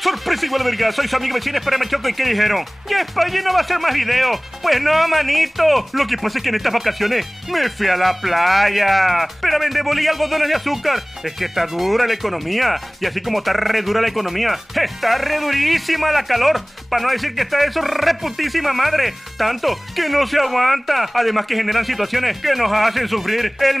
Sorpresa igual verga, soy su amigo vecino, espérame choco y ¿qué dijeron? Ya España no va a hacer más videos. Pues no, manito. Lo que pasa es que en estas vacaciones me fui a la playa. Pero boli y algodones de azúcar. Es que está dura la economía. Y así como está re dura la economía, está re durísima la calor. Para no decir que está eso reputísima madre. Tanto que no se aguanta. Además que generan situaciones que nos hacen sufrir el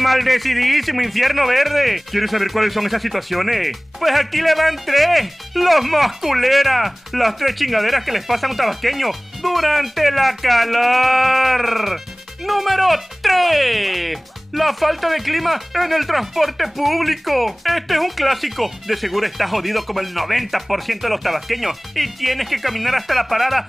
maldecidísimo infierno verde. ¿Quieres saber cuáles son esas situaciones? Pues aquí le van tres. Los culera. Las tres chingaderas que les pasan a un tabasqueño durante la calor. Número 3. La falta de clima en el transporte público. Este es un clásico. De seguro estás jodido como el 90% de los tabasqueños y tienes que caminar hasta la parada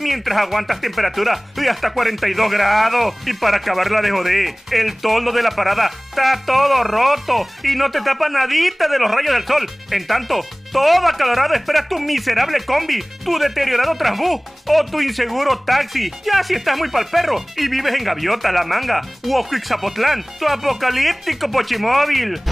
mientras aguantas temperatura de hasta 42 grados. Y para acabarla de joder, el toldo de la parada está todo roto y no te tapa nadita de los rayos del sol. En tanto, todo acalorado esperas tu miserable combi, tu deteriorado transbús o tu inseguro taxi. Ya si estás muy pa'l perro y vives en Gaviota, La Manga o Zapotlán, tu apocalíptico pochimóvil.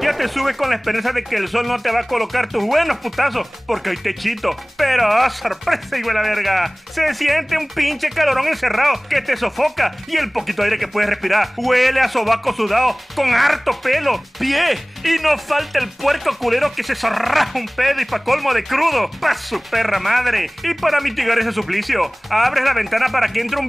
Ya te subes con la esperanza de que el sol no te va a colocar tus buenos putazos, porque hay techito. Pero, oh, sorpresa, y la verga. Se siente un pinche calorón encerrado que te sofoca y el poquito aire que puedes respirar huele a sobaco sudado con harto pelo, pie. Y no falta el puerco culero que se zorraja un pedo y pa' colmo de crudo. Pa' su perra madre. Y para mitigar ese suplicio, abres la ventana para que entre un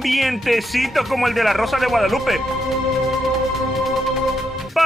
vientecito como el de la Rosa de Guadalupe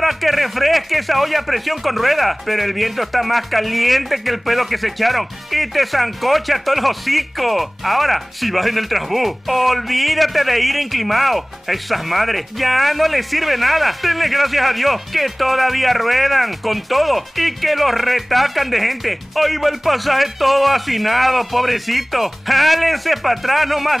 para que refresque esa olla a presión con rueda. Pero el viento está más caliente que el pedo que se echaron y te zancocha todo el hocico. Ahora, si vas en el transbú, olvídate de ir enclimado. esas madres ya no les sirve nada. Denle gracias a Dios que todavía ruedan con todo y que los retacan de gente. Ahí va el pasaje todo hacinado, pobrecito. Jálense para atrás, nomás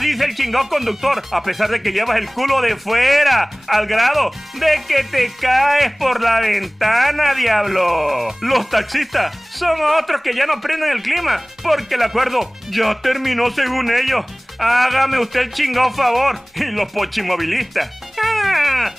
dice el chingón conductor, a pesar de que llevas el culo de fuera, al grado de que te cae por la ventana, diablo. Los taxistas son otros que ya no prenden el clima porque el acuerdo ya terminó según ellos. Hágame usted el chingado favor. Y los pochimovilistas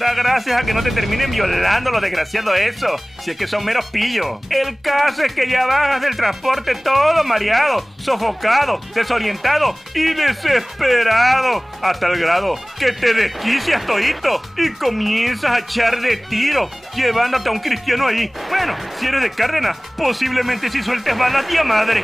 gracias a que no te terminen violando los desgraciados eso. Si es que son meros pillos. El caso es que ya bajas del transporte todo mareado, sofocado, desorientado y desesperado. A tal grado que te desquicias todito y comienzas a echar de tiro, llevándote a un cristiano ahí. Bueno, si eres de Cárdenas, posiblemente si sueltes balas a madre.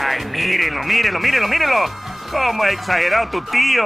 Ay, mírenlo, mírenlo, mírenlo, mírenlo. ¿Cómo exagerado tu tío?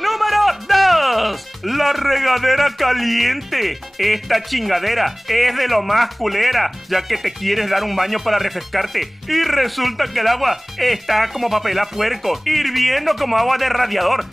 Número 2. La regadera caliente. Esta chingadera es de lo más culera, ya que te quieres dar un baño para refrescarte y resulta que el agua está como papel a puerco, hirviendo como agua de radiador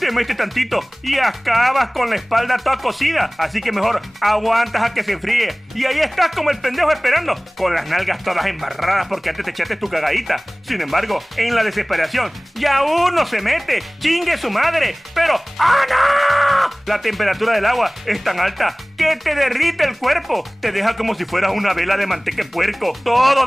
te metes tantito y acabas con la espalda toda cocida. Así que mejor aguantas a que se enfríe. Y ahí estás como el pendejo esperando, con las nalgas todas embarradas porque antes te echaste tu cagadita. Sin embargo, en la desesperación, ya uno se mete, chingue su madre. Pero, ¡ah, no! La temperatura del agua es tan alta que te derrite el cuerpo. Te deja como si fueras una vela de manteca puerco, todo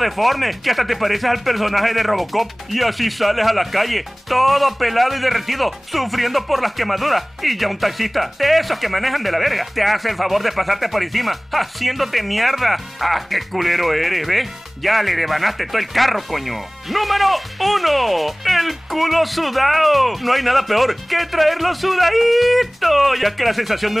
deforme, que hasta te pareces al personaje de Robocop. Y así sales a la calle, todo pelado y derretido, sufriendo por las quemaduras. Y ya un taxista, de esos que manejan de la verga, te hace el favor de pasarte por encima, haciéndote mierda. Ah, qué culero eres, ¿ves? Ya le devanaste todo el carro, coño. Número uno, el culo sudado. No hay nada peor que traerlo sudadito, ya que la sensación de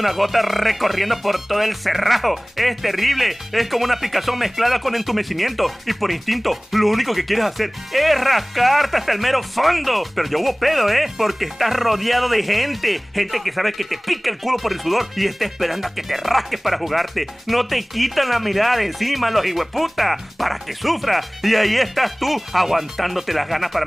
una gota recorriendo por todo el cerrado es terrible. Es como una picazón mezclada con entumecimiento. Y por instinto, lo único que quieres hacer es rascarte hasta el mero fondo. Pero ya hubo pedo, ¿eh? Porque estás rodeado de gente. Gente que sabe que te pica el culo por el sudor y está esperando a que te rasques para jugarte. No te quitan la mirada encima, los hijueputa. Para que sufra. Y ahí estás tú, aguantándote las ganas para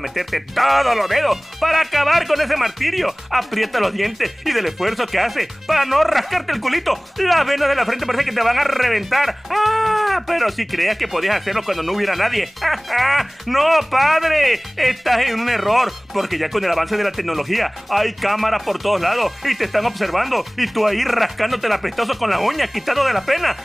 meterte todos los dedos para acabar con ese martirio. Aprieta los dientes y del esfuerzo que hace para no rascarte el culito. Las de la frente parece que te van a reventar. ¡Ah! Pero si creías que podías hacerlo cuando no hubiera nadie. ¡No, padre! Estás en un error. Porque ya con el avance de la tecnología hay cámaras por todos lados y te están observando. Y tú ahí rascándote la pestoso con la uña, quitado de la pena.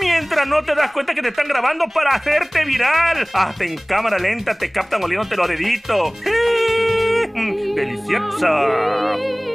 Mientras no te das cuenta que te están grabando para hacerte viral. Hasta en cámara lenta te captan oliéndote los deditos. Mm, ¡Deliciosa!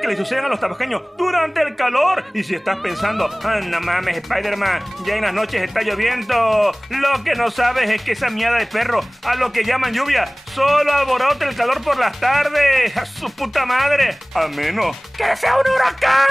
Que le suceden a los tabasqueños durante el calor. Y si estás pensando, ah, no mames, Spider-Man, ya en las noches está lloviendo. Lo que no sabes es que esa miada de perro, a lo que llaman lluvia, solo alborota el calor por las tardes. A su puta madre. A menos que sea un huracán.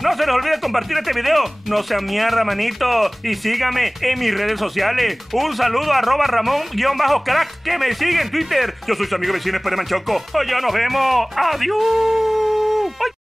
No se les olvide compartir este video. No sea mierda, manito. Y sígame en mis redes sociales. Un saludo a arroba Ramón-crack que me sigue en Twitter. Yo soy su amigo vecino Esperman Choco. Ya nos vemos. Adiós.